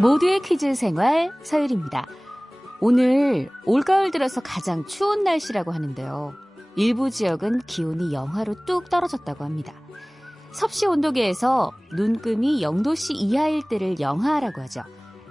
모두의 퀴즈 생활 서율입니다. 오늘 올가을 들어서 가장 추운 날씨라고 하는데요. 일부 지역은 기온이 영하로 뚝 떨어졌다고 합니다. 섭씨 온도계에서 눈금이 0도씨 이하일 때를 영하라고 하죠.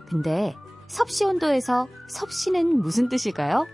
근데 섭씨 온도에서 섭씨는 무슨 뜻일까요?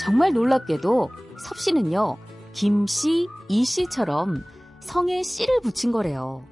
정말 놀랍게도 섭씨는요, 김씨, 이씨처럼 성에 씨를 붙인 거래요.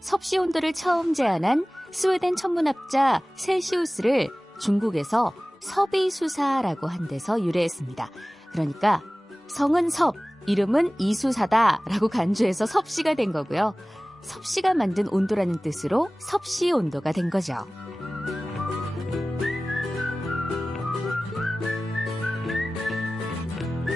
섭씨 온도를 처음 제안한 스웨덴 천문학자 셀시우스를 중국에서 섭이수사라고 한 데서 유래했습니다. 그러니까 성은 섭, 이름은 이수사다라고 간주해서 섭씨가 된 거고요. 섭씨가 만든 온도라는 뜻으로 섭씨 온도가 된 거죠.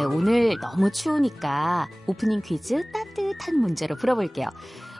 네, 오늘 너무 추우니까 오프닝 퀴즈 따뜻한 문제로 풀어볼게요.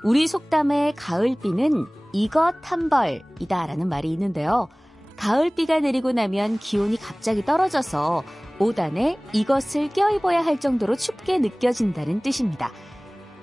우리 속담에 가을비는 이것 한 벌이다 라는 말이 있는데요. 가을비가 내리고 나면 기온이 갑자기 떨어져서 옷안에 이것을 껴입어야 할 정도로 춥게 느껴진다는 뜻입니다.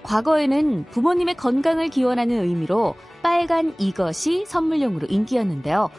과거에는 부모님의 건강을 기원하는 의미로 빨간 이것이 선물용으로 인기였는데요.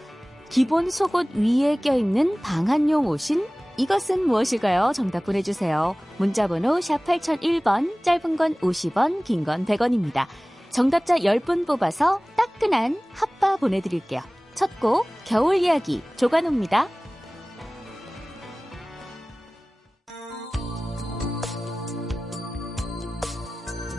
기본 속옷 위에 껴입는 방한용 옷인 이것은 무엇일까요? 정답 보내주세요. 문자번호 샵 8001번, 짧은 건 50원, 긴 건 100원입니다. 정답자 10분 뽑아서 따끈한 핫바 보내드릴게요. 첫 곡, 겨울 이야기, 조관호입니다.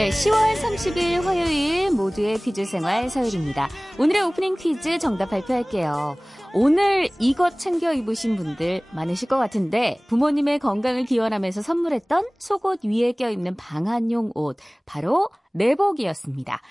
네, 10월 30일 화요일 모두의 퀴즈 생활 서율입니다. 오늘의 오프닝 퀴즈 정답 발표할게요. 오늘 이것 챙겨 입으신 분들 많으실 것 같은데 부모님의 건강을 기원하면서 선물했던 속옷 위에 껴입는 방한용 옷 바로 내복이었습니다.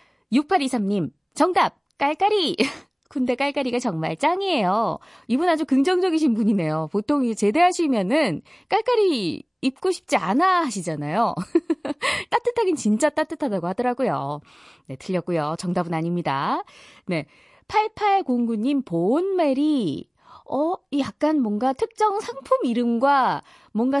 6823님 정답 깔깔이 군대 깔깔이가 정말 짱이에요. 이분 아주 긍정적이신 분이네요. 보통 제대하시면은 깔깔이 입고 싶지 않아 하시잖아요. 따뜻하긴 진짜 따뜻하다고 하더라고요. 네, 틀렸고요. 정답은 아닙니다. 네. 8809님 보온메리 어, 약간 뭔가 특정 상품 이름과 뭔가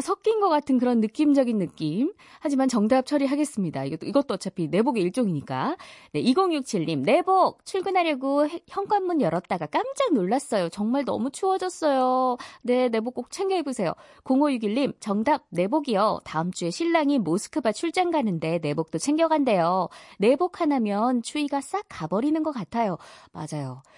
섞인 것 같은 그런 느낌적인 느낌. 하지만 정답 처리하겠습니다. 이것도, 이것도 어차피 내복의 일종이니까. 네, 2067님, 내복! 출근하려고 현관문 열었다가 깜짝 놀랐어요. 정말 너무 추워졌어요. 네, 내복 꼭 챙겨 입으세요. 0561님, 정답, 내복이요. 다음 주에 신랑이 모스크바 출장 가는데 내복도 챙겨간대요. 내복 하나면 추위가 싹 가버리는 것 같아요. 맞아요.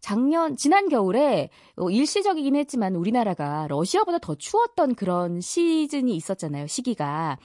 작년, 지난 겨울에 어, 일시적이긴 했지만 우리나라가 러시아보다 더 추웠던 그런 시 즌이 있었잖아요. 시기가.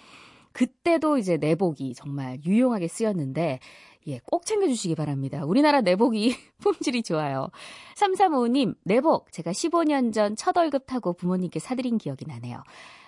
그때도 이제 내복이 정말 유용하게 쓰였는데 예, 꼭 챙겨주시기 바랍니다. 우리나라 내복이 품질이 좋아요. 3355님, 내복. 제가 15년 전 첫 월급 타고 부모님께 사드린 기억이 나네요.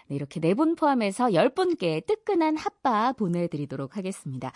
네, 이렇게 네 분 포함해서 10분께 뜨끈한 핫바 보내드리도록 하겠습니다.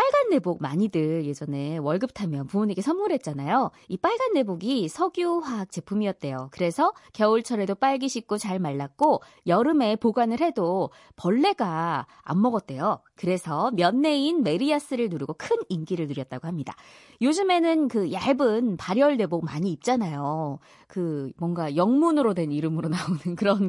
빨간 내복 많이들 예전에 월급 타면 부모님께 선물했잖아요. 이 빨간 내복이 석유화학 제품이었대요. 그래서 겨울철에도 빨기 쉽고 잘 말랐고 여름에 보관을 해도 벌레가 안 먹었대요. 그래서 면내인 메리아스를 누르고 큰 인기를 누렸다고 합니다. 요즘에는 그 얇은 발열 내복 많이 입잖아요. 그 뭔가 영문으로 된 이름으로 나오는 그런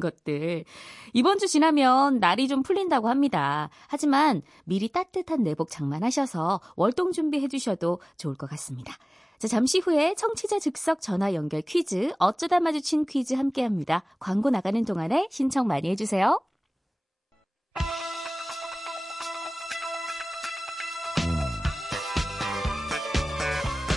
것들. 이번 주 지나면 날이 좀 풀린다고 합니다. 하지만 미리 따뜻한 내복 장만하셔 서 월동 준비해 주셔도 좋을 것 같습니다. 자, 잠시 후에 청취자 즉석 전화 연결 퀴즈, 어쩌다 마주친 퀴즈 함께 합니다. 광고 나가는 동안에 신청 많이 해주세요.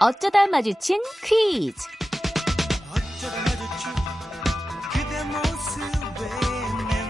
어쩌다 마주친 퀴즈.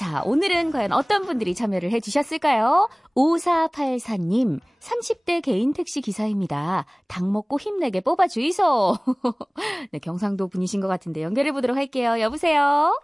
자, 오늘은 과연 어떤 분들이 참여를 해주셨을까요? 5484님, 30대 개인 택시 기사입니다. 닭 먹고 힘내게 뽑아주이소. 네, 경상도 분이신 것 같은데 연결해 보도록 할게요. 여보세요?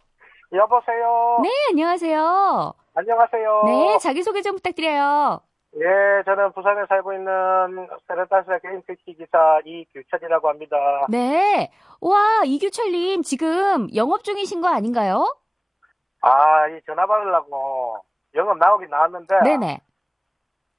여보세요. 네, 안녕하세요. 안녕하세요. 네, 자기소개 좀 부탁드려요. 예, 저는 부산에 살고 있는 세레타스의 개인 택시 기사 이규철이라고 합니다. 네. 와, 이규철님, 지금 영업 중이신 거 아닌가요? 아, 이 전화 받으려고 영업 나오긴 나왔는데 네네.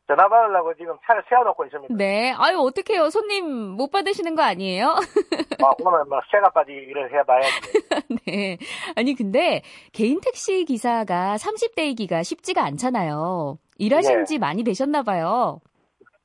전화 받으려고 지금 차를 세워놓고 있습니다. 네. 아유, 어떡해요. 손님 못 받으시는 거 아니에요? 아, 오늘 뭐 새가까지 일을 해봐야지. 네. 아니, 근데 개인 택시 기사가 30대이기가 쉽지가 않잖아요. 일하신 네. 지 많이 되셨나 봐요.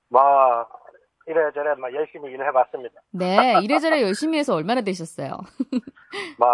뭐 이래저래 뭐 열심히 일을 해봤습니다. 네. 이래저래 열심히 해서 얼마나 되셨어요? 뭐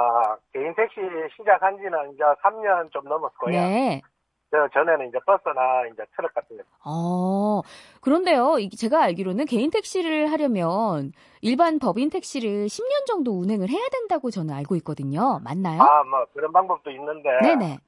개인 택시 시작한 지는 이제 3년 좀 넘었고요. 네. 저 전에는 이제 버스나 이제 트럭 같은 거. 어, 그런데요, 이- 제가 알기로는 개인 택시를 하려면 일반 법인 택시를 10년 정도 운행을 해야 된다고 저는 알고 있거든요. 맞나요? 아, 뭐 그런 방법도 있는데 네네.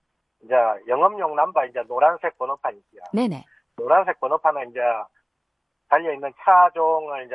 이제 영업용 남바 이제 노란색 번호판 있지요. 네네. 노란색 번호판은 이제 달려있는 차종을 이제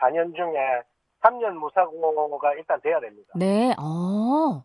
4년 중에 3년 무사고가 일단 돼야 됩니다. 네, 어,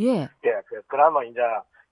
예. 예, 그, 그러면 이제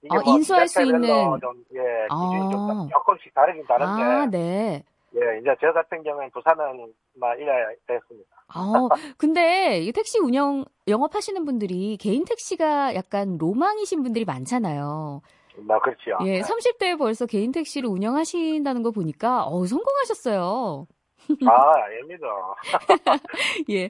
이게 아, 뭐 인수할 수 있는- 좀, 예, 기준이 아. 좀 조금씩 다르긴 다른데, 아, 네. 예, 이제 저 같은 경우는 부산은 막 이래 됐습니다. 아, 근데 이 택시 운영, 영업하시는 분들이 개인 택시가 약간 로망이신 분들이 많잖아요. 뭐, 그렇죠. 예, 30대에 벌써 개인 택시를 운영하신다는 거 보니까, 어 성공하셨어요. 아, 아닙니다. 예.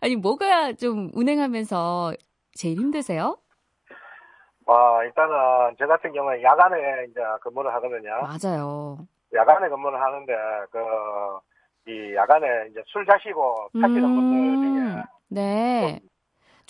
아니, 뭐가 좀 운행하면서 제일 힘드세요? 아, 일단은 저 같은 경우는 야간에 이제 근무를 하거든요. 맞아요. 야간에 근무를 하는데, 그, 이 야간에 이제 술 자시고 타시는 분들 중에 네.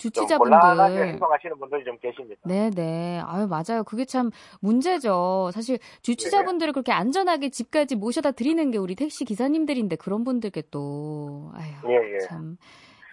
주치자분들. 행동하시는 분들이 좀 계십니다. 네 네. 아유, 맞아요. 그게 참 문제죠. 사실 주치자분들을 그렇게 안전하게 집까지 모셔다 드리는 게 우리 택시 기사님들인데 그런 분들께 또, 아유, 예, 예. 참,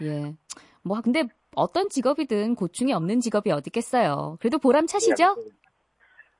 예. 뭐, 근데 어떤 직업이든 고충이 없는 직업이 어디 있겠어요. 그래도 보람 차시죠?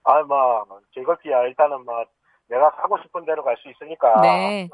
아, 뭐, 즐겁기야. 일단은 뭐, 내가 가고 싶은 대로 갈 수 있으니까. 네.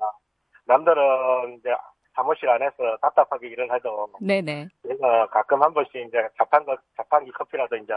남들은 이제 사무실 안에서 답답하게 일을 해도, 네네. 내가 가끔 한 번씩 이제 자판, 거- 자판기 커피라도 이제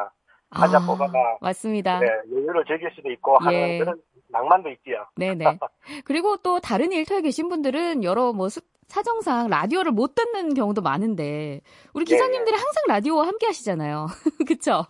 한잔 뽑아가. 맞습니다. 네, 여유를 즐길 수도 있고 하는 예. 그런 낭만도 있지요. 네네. 그리고 또 다른 일터에 계신 분들은 여러 뭐 수- 사정상 라디오를 못 듣는 경우도 많은데 우리 예, 기사님들이 항상 라디오와 함께 하시잖아요. 그쵸?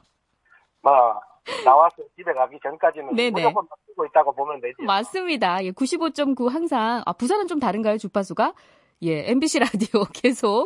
뭐, 나와서 집에 가기 전까지는 네네. 무조건 듣고 있다고 보면 되지. 맞습니다. 예, 95.9 항상 아 부산은 좀 다른가요 주파수가? 예, MBC 라디오 계속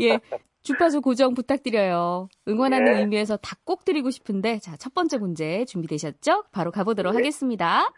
예 주파수 고정 부탁드려요. 응원하는 예. 의미에서 다 꼭 드리고 싶은데 자 첫 번째 문제 준비되셨죠? 바로 가보도록 예. 하겠습니다.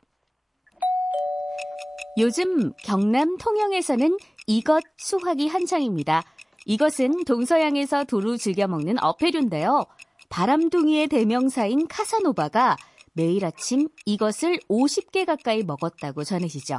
요즘 경남 통영에서는 이것 수확이 한창입니다. 이것은 동서양에서 두루 즐겨 먹는 어패류인데요. 바람둥이의 대명사인 카사노바가 매일 아침 이것을 50개 가까이 먹었다고 전해지죠.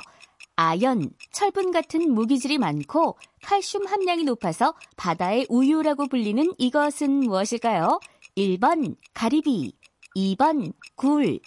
아연, 철분 같은 무기질이 많고 칼슘 함량이 높아서 바다의 우유라고 불리는 이것은 무엇일까요? 1번 가리비, 2번 굴,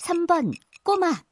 3번 꼬막,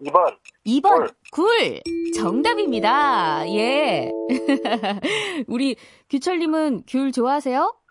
2번, 2번 굴. 정답입니다. 예. 우리 규철님은 귤 좋아하세요?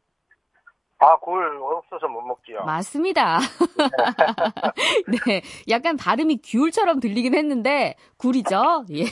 아, 굴 없어서 못 먹지요. 맞습니다. 네. 약간 발음이 귤처럼 들리긴 했는데, 굴이죠? 예,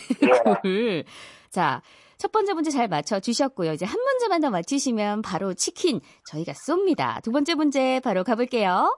굴. 자, 첫 번째 문제 잘 맞춰 주셨고요. 이제 한 문제만 더 맞히시면 바로 치킨 저희가 쏩니다. 두 번째 문제 바로 가볼게요.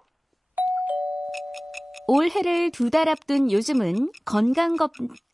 올해를 두 달 앞둔 요즘은 건강검,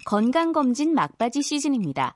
건강검진 막바지 시즌입니다.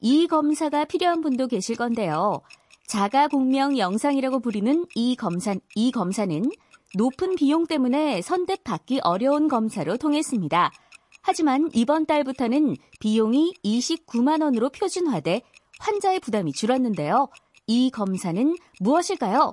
이 검사가 필요한 분도 계실 건데요. 자가 공명 영상이라고 부르는 이 검사, 이 검사는 높은 비용 때문에 선뜻 받기 어려운 검사로 통했습니다. 하지만 이번 달부터는 비용이 29만 원으로 표준화돼 환자의 부담이 줄었는데요. 이 검사는 무엇일까요?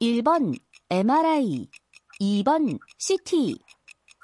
1번 MRI, 2번 CT,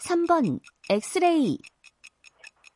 3번 엑스레이.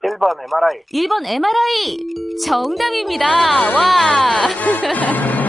1번 MRI. 1번 MRI! 정답입니다. 와!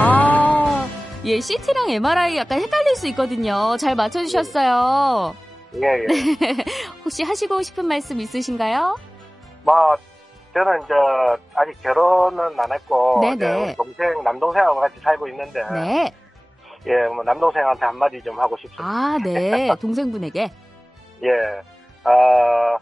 아, 예, CT랑 MRI 약간 헷갈릴 수 있거든요. 잘 맞춰주셨어요. 예, 예. 혹시 하시고 싶은 말씀 있으신가요? 뭐, 저는 이제 아직 결혼은 안 했고, 네네. 우리 동생, 남동생하고 같이 살고 있는데, 네. 예, 뭐 남동생한테 한마디 좀 하고 싶습니다. 아, 네. 동생분에게. 예, 아,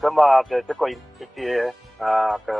그마 저 듣고 있, 지 아, 그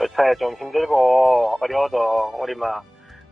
요새 좀 힘들고 어려워도 우리 막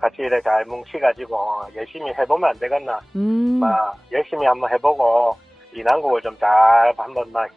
같이 이래 잘 뭉치 가지고 열심히 해보면 안 되겠나? 음. 막 열심히 한번 해보고 이 난국을 좀 잘 한번 막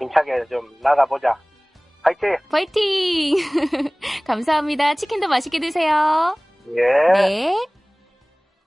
힘차게 좀 나가보자. 화이팅! 파이팅! 감사합니다. 치킨도 맛있게 드세요. 예. 네.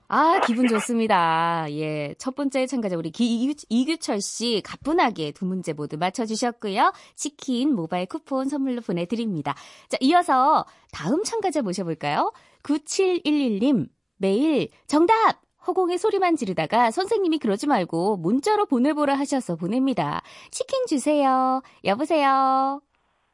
아, 기분 좋습니다. 예. 첫 번째 참가자 우리 기, 이규, 철 씨 가뿐하게 두 문제 모두 맞춰주셨고요. 치킨 모바일 쿠폰 선물로 보내드립니다. 자, 이어서 다음 참가자 모셔볼까요? 9711님, 매일 정답! 허공에 소리만 지르다가 선생님이 그러지 말고 문자로 보내보라 하셔서 보냅니다. 치킨 주세요. 여보세요?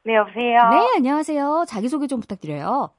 네, 여보세요. 네, 안녕하세요. 자기소개 좀 부탁드려요.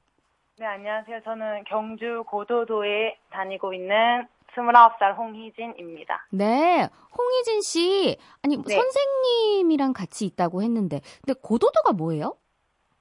네, 안녕하세요. 저는 경주 고도도에 다니고 있는 29살 홍희진입니다. 네, 홍희진 씨. 아니, 네. 선생님이랑 같이 있다고 했는데, 근데 고도도가 뭐예요?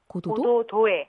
고도도? 고도도에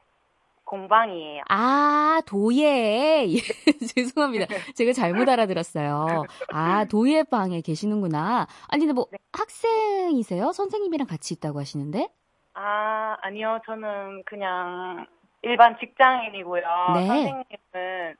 공방이에요. 아, 도예. 예, 죄송합니다. 제가 잘못 알아들었어요. 아, 도예 방에 계시는구나. 아니, 근데 뭐, 네. 학생이세요? 선생님이랑 같이 있다고 하시는데? 아, 아니요. 저는 그냥 일반 직장인이고요. 네. 선생님은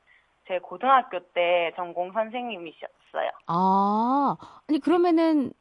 제 고등학교 때 전공 선생님이셨어요. 아, 아니, 그러면은,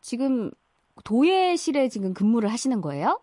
지금, 도예실에 지금 근무를 하시는 거예요?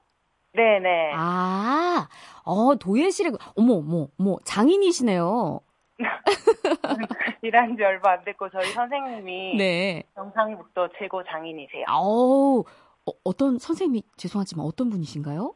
네네. 아, 어, 도예실에, 어머, 어머, 어머, 장인이시네요. 일한 지 얼마 안 됐고 저희 선생님이 네. 경상북도 최고 장인이세요. 아우, 어, 어떤, 선생님이, 죄송하지만 어떤 분이신가요?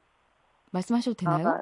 말씀하셔도 되나요? 아,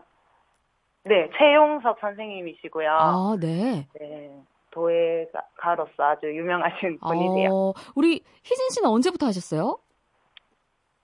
네, 최용석 선생님이시고요. 아, 네. 네, 도예가로서 아주 유명하신 분이세요. 어, 우리 희진 씨는 언제부터 하셨어요?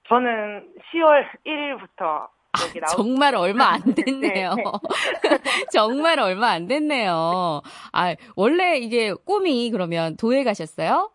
저는 10월 1일부터 여기 나오 정말 얼마 안 됐네요. 네, 정말 얼마 안 됐네요. 아, 원래 이게 꿈이 그러면 도예 가셨어요?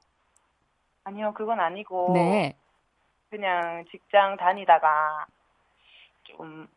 아니요, 그건 아니고 네. 그냥 직장 다니다가 좀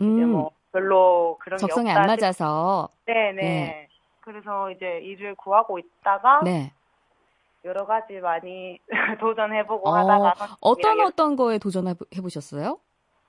음, 뭐 별로 그런 게 적성에. 안 맞아서. 네, 네. 네. 그래서 이제 일을 구하고 있다가 네. 여러 가지 많이 도전해보고 어, 하다가 어떤 어떤 거에 도전해 보셨어요?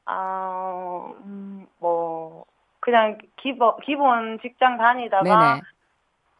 아, 음, 뭐 그냥 기본 기본 직장 다니다가 네네.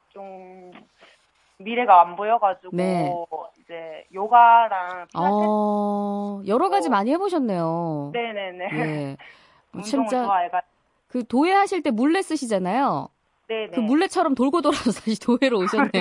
좀 미래가 안 보여가지고 네. 이제 요가랑 어, 여러 가지 어. 많이 해보셨네요. 네네네 예. 운동을 진짜 좋아해가지고 그 도예 하실 때 물레 쓰시잖아요. 네네 그 물레처럼 돌고 돌아서 다시 도예로 오셨네요.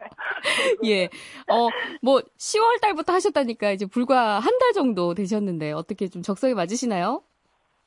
네. 예. 어, 뭐 10월 달부터 하셨다니까 이제 불과 한 달 정도 되셨는데 어떻게 좀 적성에 맞으시나요?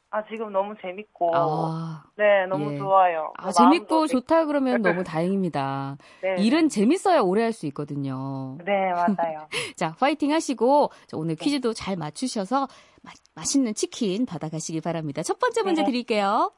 아 지금 너무 재밌고 아, 네 너무 예. 좋아요 아, 뭐 재밌고 좋다 그러면 너무 다행입니다. 네, 일은 재밌어야 오래 할 수 있거든요. 네 맞아요 자, 파이팅 하시고 자, 오늘 퀴즈도 잘 맞추셔서 마, 맛있는 치킨 받아가시기 바랍니다. 첫 번째 문제 네. 드릴게요.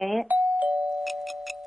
네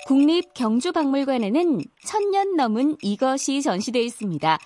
국립경주박물관에는 천년 넘은 이것이 전시되어 있습니다.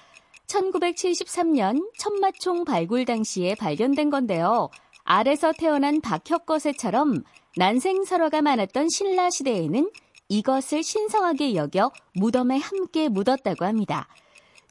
1973년 천마총 발굴 당시에 발견된 건데요. 알에서 태어난 박혁거새처럼 난생설화가 많았던 신라 시대에는 이것을 신성하게 여겨 무덤에 함께 묻었다고 합니다.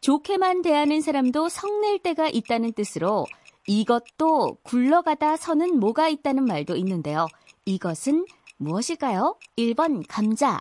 좋게만 대하는 사람도 성낼 때가 있다는 뜻으로 이것도 굴러가다 서는 뭐가 있다는 말도 있는데요. 이것은 무엇일까요? 1번 감자,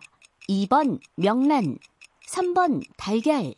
2번 명란, 3번 달걀.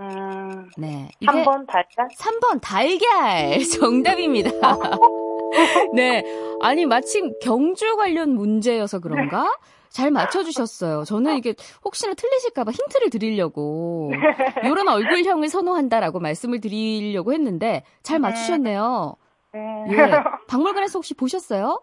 음 네. 이게 3번 달걀 3번 달걀 정답입니다. 네. 아니 마침 경주 관련 문제여서 그런가? 잘 맞춰주셨어요. 저는 이게 혹시나 틀리실까봐 힌트를 드리려고 이런 얼굴형을 선호한다라고 말씀을 드리려고 했는데 잘 맞추셨네요. 네. 예. 박물관에서 혹시 보셨어요?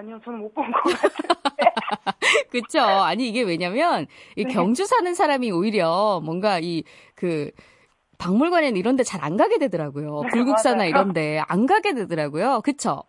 아니요, 저는 못 본 것 같아요. 그쵸. 아니, 이게 왜냐면, 이 네. 경주 사는 사람이 오히려 뭔가 이, 그, 박물관에는 이런 데 잘 안 가게 되더라고요. 네, 불국사나. 이런 데 안 가게 되더라고요. 그쵸?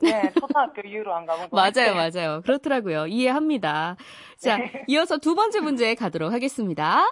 네, 초등학교 이후로 안 가본 것 맞아요. 맞아요. 그렇더라고요. 이해합니다. 자, 네. 이어서 두 번째 문제 가도록 하겠습니다.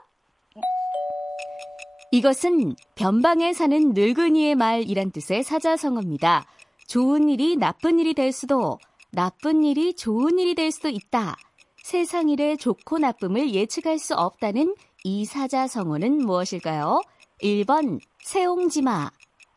이것은 변방에 사는 늙은이의 말이란 뜻의 사자성어입니다. 좋은 일이 나쁜 일이 될 수도, 나쁜 일이 좋은 일이 될 수도 있다. 세상 일의 좋고 나쁨을 예측할 수 없다는 이 사자성어는 무엇일까요? 1번 세옹지마,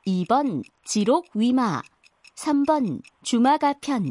2번 지록위마, 3번 주마가편.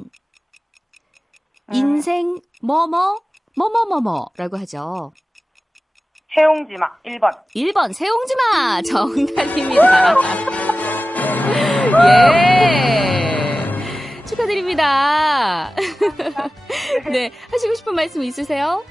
음. 인생 뭐뭐 뭐뭐뭐뭐라고 하죠. 세옹지마 1번. 1번 세옹지마 정답입니다. 예. 축하드립니다. 네, 하시고 싶은 말씀 있으세요?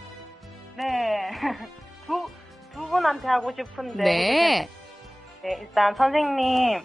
네. 두, 두 분한테 하고 싶은데. 네. 네, 일단 선생님,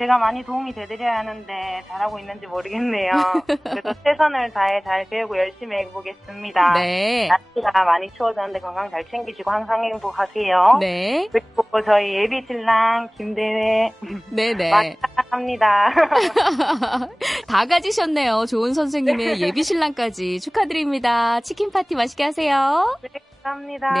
제가 많이 도움이 되드려야 하는데 잘하고 있는지 모르겠네요. 그래도 최선을 다해 잘 배우고 열심히 해보겠습니다. 네. 날씨가 많이 추워졌는데 건강 잘 챙기시고 항상 행복하세요. 네. 그리고 저희 예비 신랑 김대회 네, 네. 사랑합니다. 다 가지셨네요. 좋은 선생님의 예비 신랑까지 축하드립니다. 치킨 파티 맛있게 하세요. 감사합니다. 네,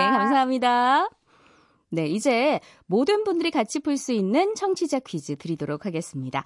감사합니다. 네, 이제 모든 분들이 같이 풀 수 있는 청취자 퀴즈 드리도록 하겠습니다.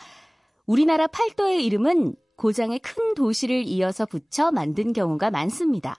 우리나라 팔도의 이름은 고장의 큰 도시를 이어서 붙여 만든 경우가 많습니다.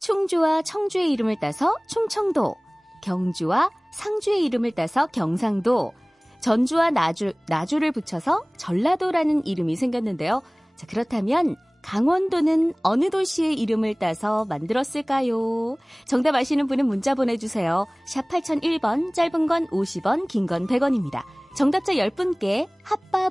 충주와 청주의 이름을 따서 충청도, 경주와 상주의 이름을 따서 경상도, 전주와 나주, 나주를 붙여서 전라도라는 이름이 생겼는데요. 자, 그렇다면 강원도는 어느 도시의 이름을 따서 만들었을까요? 정답 아시는 분은 문자 보내주세요. 샵 8001번, 짧은 건 50원, 긴 건 100원입니다. 정답자 10분께 핫바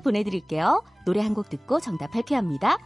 보내드릴게요. 노래 한 곡 듣고 정답 발표합니다.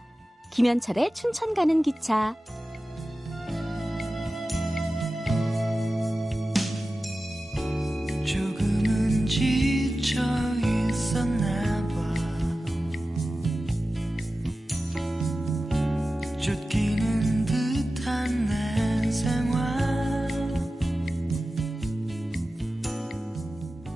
김현철의 춘천 가는 기차. 조금은 지쳐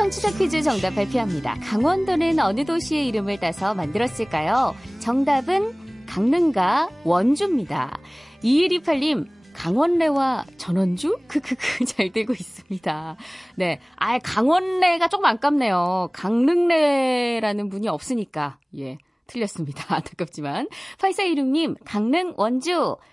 청취자 퀴즈 정답 발표합니다. 강원도는 어느 도시의 이름을 따서 만들었을까요? 정답은 강릉과 원주입니다. 2128님, 강원래와 전원주? 크크크 잘 되고 있습니다. 네. 아, 강원래가 조금 아깝네요. 강릉래라는 분이 없으니까. 예. 틀렸습니다. 안타깝지만. 8416님, 강릉, 원주.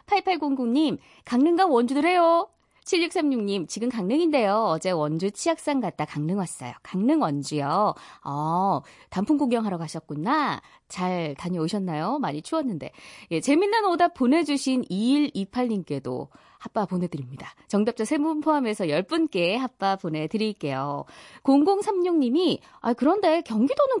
8800님, 강릉과 원주들 해요. 7636님, 지금 강릉인데요. 어제 원주 치악산 갔다 강릉 왔어요. 강릉 원주요. 어, 단풍 구경하러 가셨구나. 잘 다녀오셨나요? 많이 추웠는데. 예, 재밌는 오답 보내주신 2128님께도 핫바 보내드립니다. 정답자 3분 포함해서 10분께 핫바 보내드릴게요. 0036님이, 아, 그런데 경기도는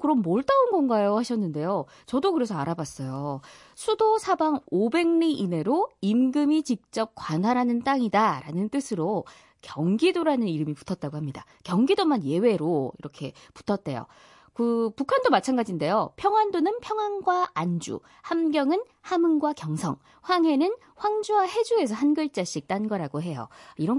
그럼 뭘 따온 건가요? 하셨는데요. 저도 그래서 알아봤어요. 수도 사방 500리 이내로 임금이 직접 관할하는 땅이다. 라는 뜻으로 경기도라는 이름이 붙었다고 합니다. 경기도만 예외로 이렇게 붙었대요. 그 북한도 마찬가지인데요. 평안도는 평안과 안주, 함경은 함흥과 경성, 황해는 황주와 해주에서 한 글자씩 딴 거라고 해요. 이런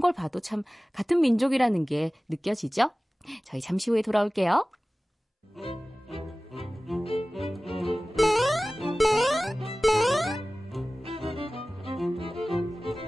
걸 봐도 참 같은 민족이라는 게 느껴지죠? 저희 잠시 후에 돌아올게요.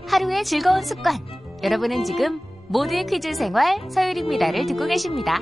하루의 즐거운 습관. 여러분은 지금 모두의 퀴즈 생활 서율입니다를 듣고 계십니다.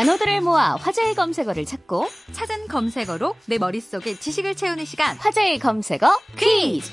단어들을 모아 화제의 검색어를 찾고 찾은 검색어로 내 머릿속에 지식을 채우는 시간. 화제의 검색어 퀴즈.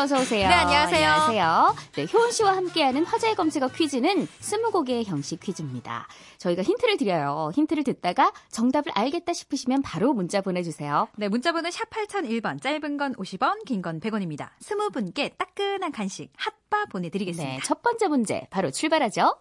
어서 오세요. 네, 안녕하세요. 안녕하세요. 네, 효은 씨와 함께하는 화제의 검색어 퀴즈는 스무고개의 형식 퀴즈입니다. 저희가 힌트를 드려요. 힌트를 듣다가 정답을 알겠다 싶으시면 바로 문자 보내주세요. 네, 문자 번호 샵 8001번, 짧은 건 50원, 긴 건 100원입니다. 20분께 따끈한 간식 핫바 보내드리겠습니다. 네, 첫 번째 문제 바로 출발하죠.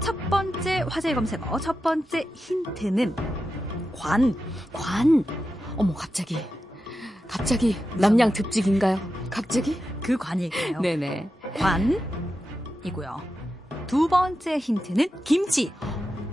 첫 번째 화제의 검색어, 첫 번째 힌트는 관. 관. 어머, 갑자기. 갑자기 남양 듭직인가요? 갑자기? 그 관일까요? 네네. 관이고요. 두 번째 힌트는 김치.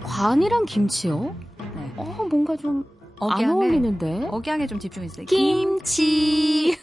관이랑 김치요? 네. 어, 뭔가 좀안 억양을, 어울리는데. 억양에 좀 집중했어요. 김치.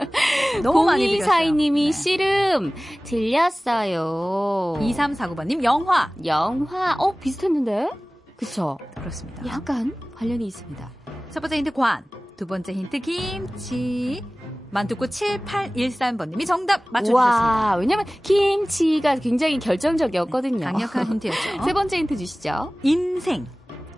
너무 많이. 공이사이님이 네. 씨름 들렸어요. 2349번님 영화. 영화 어 비슷했는데 그쵸? 그렇습니다. 약간 관련이 있습니다. 첫 번째 힌트 관. 두 번째 힌트 김치. 만두고 7813번님이 정답 맞춰주셨습니다. 와 왜냐면 김치가 굉장히 결정적이었거든요. 강력한 힌트였죠. 세 번째 힌트 주시죠. 인생.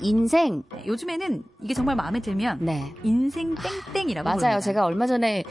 인생. 네, 요즘에는 이게 정말 마음에 들면 네. 인생 땡땡이라고 맞아요. 부릅니다. 제가 얼마 전에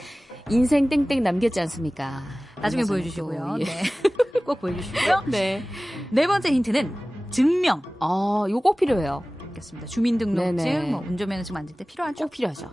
인생 땡땡 남겼지 않습니까? 나중에 보여주시고요. 또, 예. 네. 꼭 보여주시고요. 네. 네 번째 힌트는 증명. 어, 이거 꼭 필요해요. 겠습니다. 주민등록증, 네네. 뭐 운전면허증 만들 때 필요하죠. 꼭 필요하죠.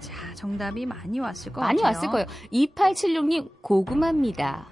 자, 정답이 많이 왔을 것 많이 같아요. 왔을 거예요. 2876님 고구마입니다.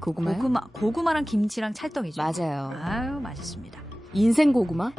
고구마요? 고구마, 고구마랑 김치랑 찰떡이죠. 맞아요. 아유, 맛있습니다. 인생 고구마?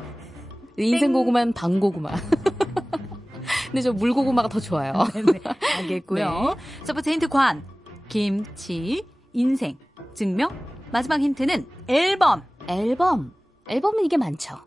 인생 땡. 고구마는 방 고구마. 근데 저 물고구마가 더 좋아요. 네, 알겠고요. 첫 번째 힌트 관, 김치, 인생, 증명. 마지막 힌트는 앨범. 앨범. 앨범은 이게 많죠.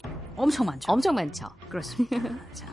엄청 많죠. 엄청 많죠. 그렇습니다. 자,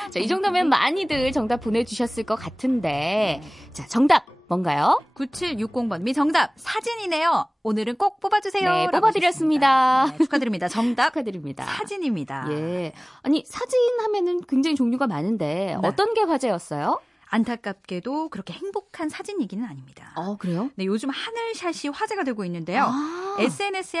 자, 이 정도면 많이들 정답 보내주셨을 것 같은데. 자, 정답 뭔가요? 9760번님이 정답 사진이네요. 오늘은 꼭 뽑아주세요. 네, 뽑아드렸습니다. 네, 축하드립니다. 정답 축하드립니다. 사진입니다. 예. 아니, 사진 하면은 굉장히 종류가 많은데, 네. 어떤 게 화제였어요? 안타깝게도 그렇게 행복한 사진이기는 아닙니다. 어, 그래요? 네, 요즘 하늘샷이 화제가 되고 있는데요. 아, SNS에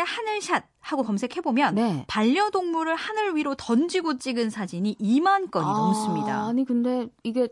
하늘샷 하고 검색해 보면 네. 반려동물을 하늘 위로 던지고 찍은 사진이 2만 건이 아, 넘습니다. 아니, 근데 이게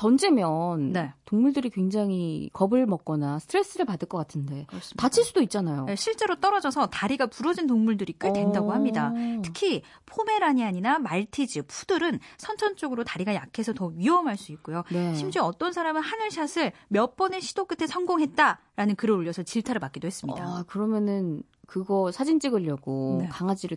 던지면 네. 동물들이 굉장히 겁을 먹거나 스트레스를 받을 것 같은데, 그렇습니다. 다칠 수도 있잖아요. 네, 실제로 떨어져서 다리가 부러진 동물들이 꽤 된다고 어. 합니다. 특히 포메라니안이나 말티즈, 푸들은 선천적으로 다리가 약해서 더 위험할 수 있고요. 네. 심지어 어떤 사람은 하늘샷을 몇 번의 시도 끝에 성공했다라는 글을 올려서 질타를 받기도 했습니다. 아, 그러면은 그거 사진 찍으려고 네. 강아지를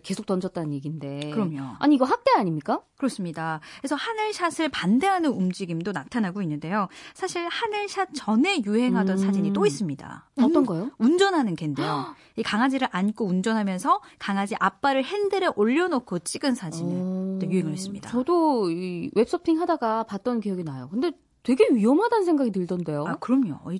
계속 던졌다는 얘기인데. 그럼요. 아니, 이거 학대 아닙니까? 그렇습니다. 그래서 하늘샷을 반대하는 움직임도 나타나고 있는데요. 사실 하늘샷 전에 유행하던 음. 사진이 또 있습니다. 어떤 거요? 운전하는 갠데요. 이 강아지를 안고 운전하면서 강아지 앞발을 핸들에 올려놓고 찍은 사진을 어, 또 유행을 했습니다. 저도 이 웹서핑 하다가 봤던 기억이 나요. 근데 되게 위험하다는 생각이 들던데요. 아, 그럼요. 이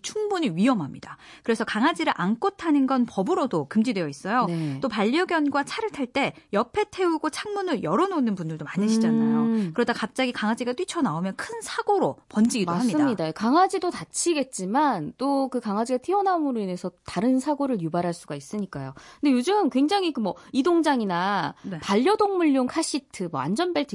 충분히 위험합니다. 그래서 강아지를 안고 타는 건 법으로도 금지되어 있어요. 네. 또 반려견과 차를 탈 때 옆에 태우고 창문을 열어놓는 분들도 많으시잖아요. 음. 그러다 갑자기 강아지가 뛰쳐나오면 큰 사고로 번지기도 합니다. 맞습니다. 강아지도 다치겠지만 또 그 강아지가 튀어나옴으로 인해서 다른 사고를 유발할 수가 있으니까요. 근데 요즘 굉장히 그 뭐 이동장이나 네. 반려동물용 카시트, 뭐 안전벨트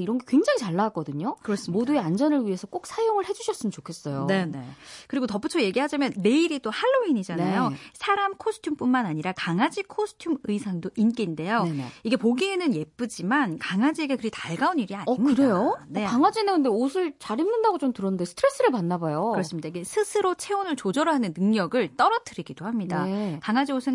이런 게 굉장히 잘 나왔거든요. 그렇습니다. 모두의 안전을 위해서 꼭 사용을 해주셨으면 좋겠어요. 네네. 그리고 덧붙여 얘기하자면 내일이 또 할로윈이잖아요. 네. 사람 코스튬뿐만 아니라 강아지 코스튬 의상도 인기인데요. 네네. 이게 보기에는 예쁘지만 강아지에게 그리 달가운 일이 어 아닙니다. 그래요? 네. 어, 강아지는 근데 옷을 잘 입는다고 좀 들었는데 스트레스를 받나 봐요. 그렇습니다. 이게 스스로 체온을 조절하는 능력을 떨어뜨리기도 합니다. 네. 강아지 옷은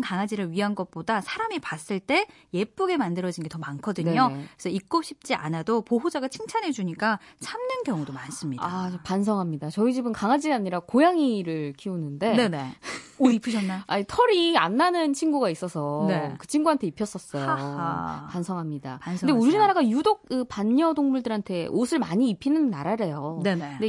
강아지를 위한 것보다 사람이 봤을 때 예쁘게 만들어진 게 더 많거든요. 네네. 그래서 입고 싶지 않아도 보호자가 칭찬해 주니까 참는 경우도 많습니다. 아, 저 반성합니다. 저희 집은 강아지가 아니라 고양이를 키우는데 네네. 옷 입으셨나요? 아니 털이 안 나는 친구가 있어서 네. 그 친구한테 입혔었어요. 하하. 반성합니다. 반성하세요. 근데 우리나라가 유독 그 반려동물들한테 옷을 많이 입히는 나라래요. 네네. 근데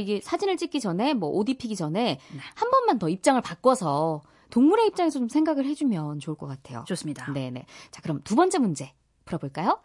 이게 사진을 찍기 전에 뭐 옷 입히기 전에 네. 한 번만 더 입장을 바꿔서 동물의 입장에서 좀 생각을 해주면 좋을 것 같아요. 좋습니다. 네네. 자 그럼 두 번째 문제 풀어볼까요?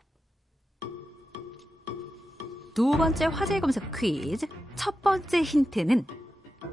두 번째 화제 검색 퀴즈. 첫 번째 힌트는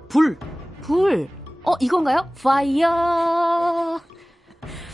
불. 불. 어 이건가요? Fire.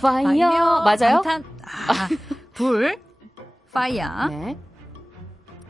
파이어. 맞아요? 방탄. 아, 불. 파이어. 네.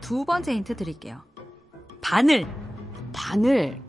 두 번째 힌트 드릴게요. 바늘. 바늘.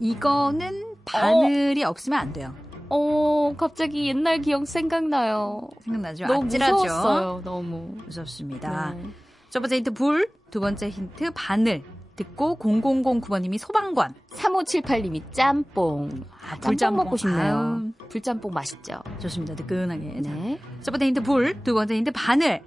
이거는 바늘이 없으면 안 돼요. 어, 갑자기 옛날 기억 생각나요. 생각나죠? 너무 아찔하죠? 무서웠어요, 너무. 무섭습니다. 네. 첫 번째 힌트 불, 두 번째 힌트 바늘. 듣고 0009번님이 소방관. 3578님이 짬뽕. 아, 짬뽕 불짬뽕. 먹고 싶네요. 아유. 불짬뽕 맛있죠. 좋습니다. 뜨끈하게. 자, 네. 첫 번째 힌트 불, 두 번째 힌트 바늘.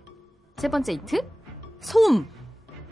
세 번째 힌트? 솜.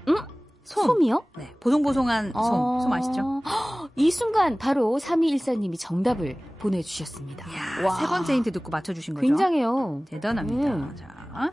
음? 솜. 솜이요? 네, 보송보송한 솜. 어, 솜 아시죠? 이 순간 바로 3214님이 정답을 보내주셨습니다. 이야, 와, 세 번째 힌트 듣고 맞춰주신 거죠? 굉장해요. 대단합니다. 음. 자,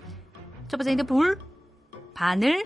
첫 번째 힌트 불, 바늘,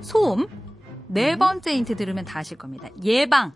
솜. 네 음. 번째 힌트 들으면 다 아실 겁니다. 예방.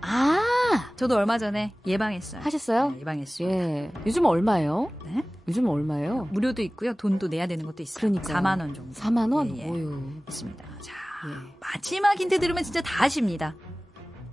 아, 저도 얼마 전에 예방했어요. 하셨어요? 네, 예방했어요. 예. 요즘 얼마예요? 네? 요즘 얼마예요? 무료도 있고요. 돈도 내야 되는 것도 있어요. 그러니까요. 4만 원 정도. 4만 원? 예, 예. 오유. 있습니다. 자, 예. 마지막 힌트 들으면 진짜 다 아십니다.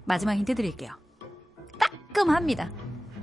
마지막 힌트 드릴게요. 따끔합니다.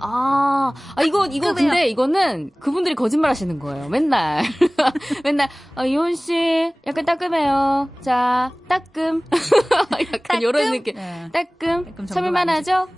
아, 아 이거 이거 따끔해요. 근데 이거는 그분들이 거짓말 하시는 거예요. 맨날. 맨날 어, 이혼 씨 약간 따끔해요. 자, 따끔. 약간 이런 느낌. 네. 따끔. 따끔 참을만 하죠?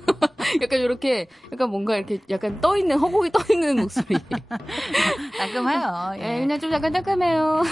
약간 이렇게 약간 뭔가 이렇게 약간 떠 있는 허공이 떠 있는 목소리. 따끔해요. 예, 예. 그냥 좀 약간 따끔해요.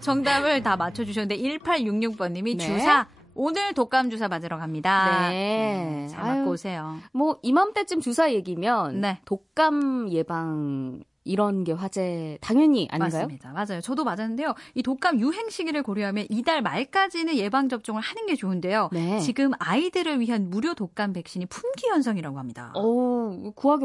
정답을 다 맞춰 주셨는데 1866번 님이 네. 주사 오늘 독감 주사 맞으러 갑니다. 네. 잘 아유. 맞고 오세요. 뭐 이맘때쯤 주사 얘기면 네. 독감 예방 이런 게 화제 당연히 아닌가요? 맞습니다. 맞아요. 저도 맞았는데요. 이 독감 유행 시기를 고려하면 이달 말까지는 예방 접종을 하는 게 좋은데요. 네. 지금 아이들을 위한 무료 독감 백신이 품귀 현상이라고 합니다. 어, 구하기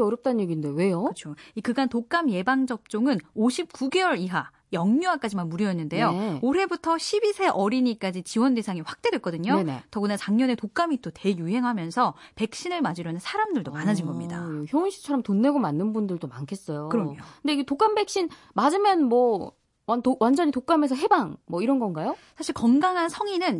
어렵다는 얘기인데 왜요? 그렇죠. 이 그간 독감 예방 접종은 59개월 이하 영유아까지만 무료였는데요. 네. 올해부터 12세 어린이까지 지원 대상이 확대됐거든요. 네네. 더구나 작년에 독감이 또 대유행하면서 백신을 맞으려는 사람들도 많아진 겁니다. 어, 효은 씨처럼 돈 내고 맞는 분들도 많겠어요. 그럼요. 근데 이게 독감 백신 맞으면 뭐 완, 도- 완전히 독감에서 해방 뭐 이런 건가요? 사실 건강한 성인은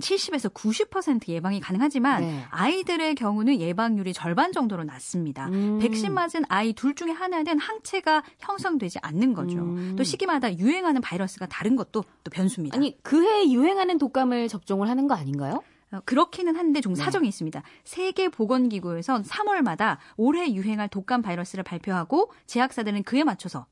70에서 90% 예방이 가능하지만 네. 아이들의 경우는 예방률이 절반 정도로 낮습니다. 음. 백신 맞은 아이 둘 중에 하나는 항체가 형성되지 않는 거죠. 음. 또 시기마다 유행하는 바이러스가 다른 것도 또 변수입니다. 아니 그해 유행하는 독감을 접종을 하는 거 아닌가요? 어, 그렇기는 한데 좀 네. 사정이 있습니다. 세계보건기구에선 3월마다 올해 유행할 독감 바이러스를 발표하고 제약사들은 그에 맞춰서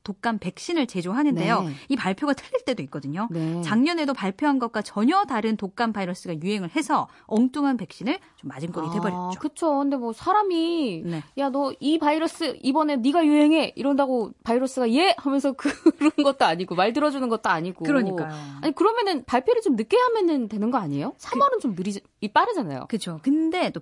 독감 백신을 제조하는데요. 네. 이 발표가 틀릴 때도 있거든요. 네. 작년에도 발표한 것과 전혀 다른 독감 바이러스가 유행을 해서 엉뚱한 백신을 좀 맞은 꼴이 아, 돼버렸죠. 그쵸. 근데 뭐 사람이 네. 야너 이 바이러스 이번에 네가 유행해 이런다고 바이러스가 예 하면서 그런 것도 아니고 말 들어주는 것도 아니고. 그러니까요. 아니 그러면은 발표를 좀 늦게 하면은 되는 거 아니에요? 3월은 좀 느리 이 빠르잖아요. 그렇죠. 근데 또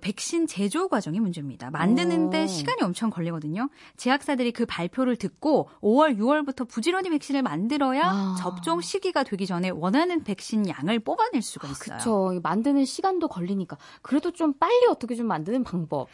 백신 제조 과정이 문제입니다. 만드는데 오. 시간이 엄청 걸리거든요. 제약사들이 그 발표를 듣고 5월, 6월부터 부지런히 백신을 만들어야 아. 접종 시기가 되기 전에 원하는 백신 양을 뽑아낼 수가 있어요. 그쵸. 만드는 시간도 걸리니까. 그래도 좀 빨리 어떻게 좀 만드는 방법.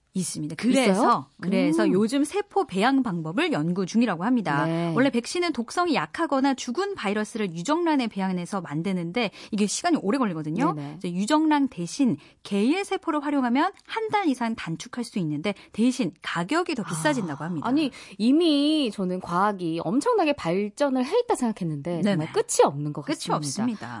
있습니다. 그래서 있어요? 그래서 음. 요즘 세포 배양 방법을 연구 중이라고 합니다. 네. 원래 백신은 독성이 약하거나 죽은 바이러스를 유정란에 배양해서 만드는데 이게 시간이 오래 걸리거든요. 유정란 대신 개의 세포를 활용하면 한 달 이상 단축할 수 있는데 대신 가격이 더 비싸진다고 합니다. 아 니 이미 저는 과학이 엄청나게 발전을 해 있다 생각했는데 정말. 끝이 없는 것 끝이 같습니다. 없습니다.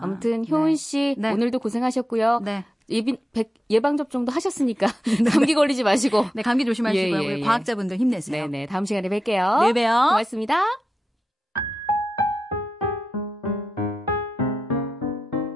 아무튼 효은 네. 씨 네. 오늘도 고생하셨고요. 네. 예빈 백- 예방 접종도 하셨으니까 감기 걸리지 마시고. 네, 감기 조심하시고요. 예, 예, 우리 예. 과학자분들 힘내세요. 네네 다음 시간에 뵐게요. 네, 봬요. 고맙습니다.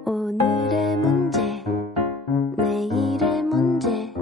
오늘의 문제 내일의 문제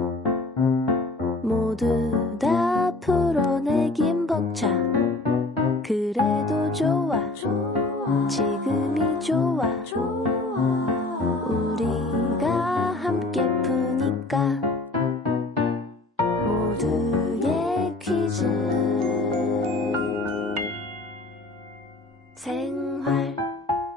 모두 다 풀어내긴 벅차 그래도 좋아 지금이 좋아 우리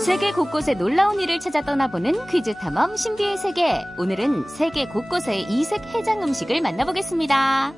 세계 곳곳의 놀라운 일을 찾아 떠나보는 퀴즈 탐험 신비의 세계. 오늘은 세계 곳곳의 이색 해장 음식을 만나보겠습니다.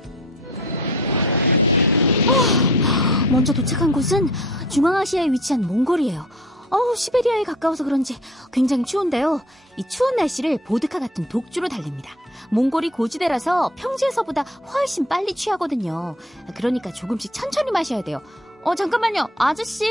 어, 먼저 도착한 곳은 중앙아시아에 위치한 몽골이에요. 어우, 시베리아에 가까워서 그런지 굉장히 추운데요. 이 추운 날씨를 보드카 같은 독주로 달립니다. 몽골이 고지대라서 평지에서보다 훨씬 빨리 취하거든요. 그러니까 조금씩 천천히 마셔야 돼요. 어, 잠깐만요. 아저씨.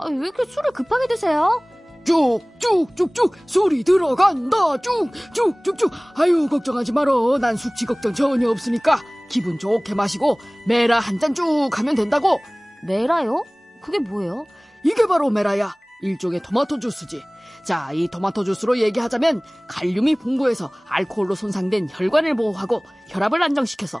아, 왜 이렇게 술을 급하게 드세요? 쭉쭉쭉쭉. 술이 들어간다. 쭉쭉쭉쭉. 아유 걱정하지 말어 난 숙취 걱정 전혀 없으니까 기분 좋게 마시고 메라 한 잔 쭉 하면 된다고. 메라요? 그게 뭐예요? 이게 바로 메라야. 일종의 토마토 주스지. 자 이 토마토 주스로 얘기하자면 칼륨이 풍부해서 알코올로 손상된 혈관을 보호하고 혈압을 안정시켜서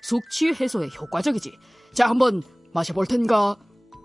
숙취 해소에 효과적이지. 자 한번 마셔볼 텐가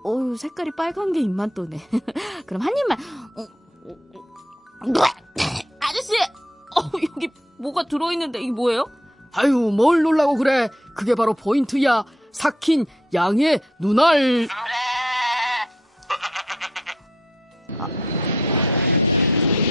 어유 색깔이 빨간 게 입만 떠네. 그럼 한 입만. 어, 어, 어. 아저씨, 어, 여기 뭐가 들어있는데 이게 뭐예요? 아유 뭘 놀라고 그래 그게 바로 포인트야 삭힌 양의 눈알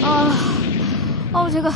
아, 아, 제가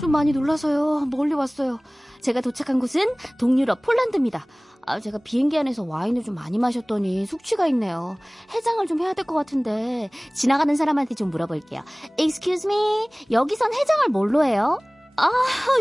좀 많이 놀라서요. 멀리 왔어요. 제가 도착한 곳은 동유럽 폴란드입니다. 아, 제가 비행기 안에서 와인을 좀 많이 마셨더니 숙취가 있네요. 해장을 좀 해야 될 것 같은데 지나가는 사람한테 좀 물어볼게요. Excuse me, 여기선 해장을 뭘로 해요? 아,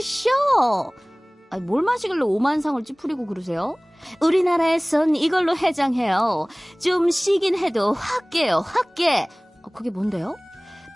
쇼. 아니, 뭘 마시길래 오만상을 찌푸리고 그러세요? 우리나라에선 이걸로 해장해요. 좀 쉬긴 해도 확 깨요, 확 깨. 어, 그게 뭔데요?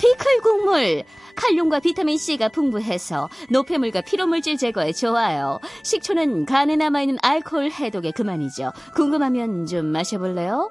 피클 국물! 칼륨과 비타민C가 풍부해서 노폐물과 피로물질 제거에 좋아요. 식초는 간에 남아있는 알코올 해독에 그만이죠. 궁금하면 좀 마셔볼래요?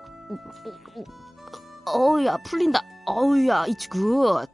어우야, 풀린다. 어우야, it's good.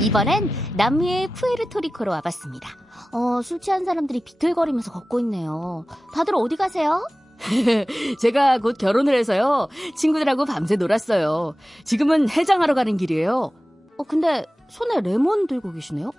이번엔 남미의 푸에르토리코로 와봤습니다. 어, 술 취한 사람들이 비틀거리면서 걷고 있네요. 다들 어디 가세요? 제가 곧 결혼을 해서요. 친구들하고 밤새 놀았어요. 지금은 해장하러 가는 길이에요. 어, 근데 손에 레몬 들고 계시네요?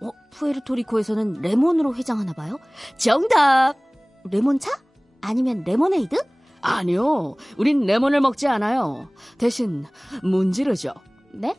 어, 푸에르토리코에서는 레몬으로 해장하나 봐요? 정답! 레몬차? 아니면 레모네이드? 아니요. 우린 레몬을 먹지 않아요. 대신 문지르죠. 네?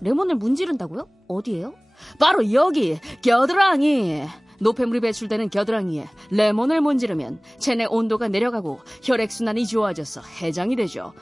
레몬을 문지른다고요? 어디에요? 바로 여기 겨드랑이. 노폐물이 배출되는 겨드랑이에 레몬을 문지르면 체내 온도가 내려가고 혈액순환이 좋아져서 해장이 되죠.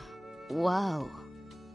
와우.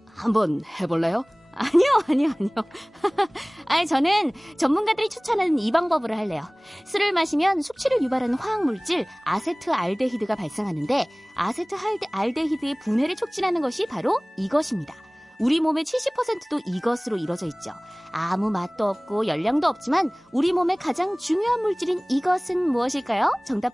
한번 해볼래요? 아니요, 아니요, 아니요. 아니, 저는 전문가들이 추천하는 이 방법으로 할래요. 술을 마시면 숙취를 유발하는 화학물질 아세트알데히드가 발생하는데 아세트알데히드의 분해를 촉진하는 것이 바로 이것입니다. 우리 몸의 70%도 이것으로 이루어져 있죠. 아무 맛도 없고 열량도 없지만 우리 몸의 가장 중요한 물질인 이것은 무엇일까요? 정답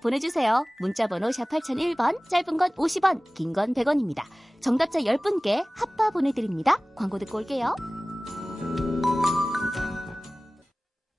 보내주세요. 문자번호 샵 8001번, 짧은 건 50원, 긴 건 100원입니다. 정답자 10분께 핫바 보내드립니다. 광고 듣고 올게요.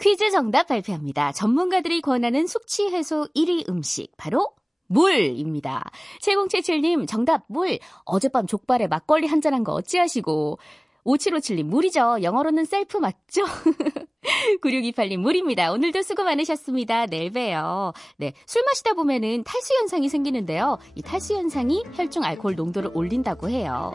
퀴즈 정답 발표합니다. 전문가들이 권하는 숙취 해소 1위 음식 바로 물입니다. 7077님 정답 물. 어젯밤 족발에 막걸리 한잔한 거 어찌하시고 5757님 물이죠. 영어로는 셀프 맞죠? 9628님 물입니다. 오늘도 수고 많으셨습니다. 내일 봬요. 네, 술 마시다 보면은 탈수 현상이 생기는데요. 이 탈수 현상이 혈중 알코올 농도를 올린다고 해요.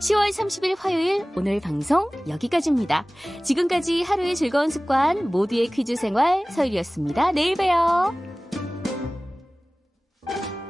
10월 30일 화요일 오늘 방송 여기까지입니다. 지금까지 하루의 즐거운 습관 모두의 퀴즈 생활 서율이었습니다. 내일 봬요. you